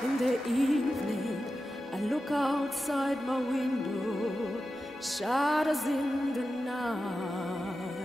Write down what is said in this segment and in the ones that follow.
Sunday evening, I look outside my window, shadows in the night.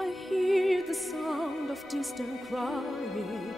I hear the sound of distant crying,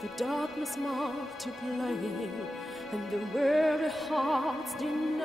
the darkness multiplying, and the weary hearts denied.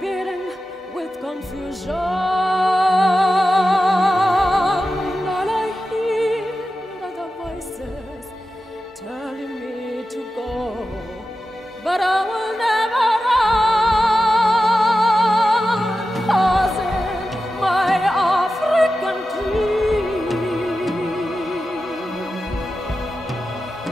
Beating with confusion.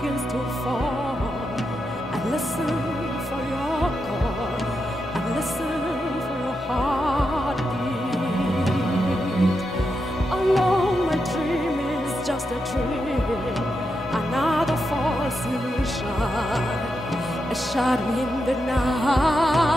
Begins to fall, I listen for your call. I listen for your heartbeat. Alone, my dream is just a dream, another false illusion, a shadow in the night.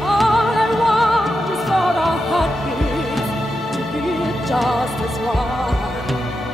All I want is for our heartbeats to beat just as one,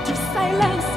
to silence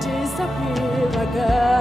disappear again.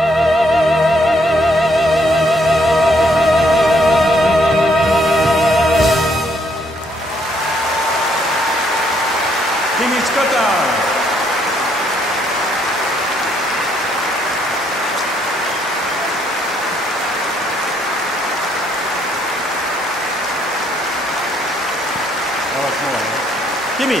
Kimmy,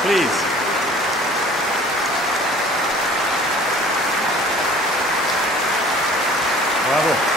please. Bravo.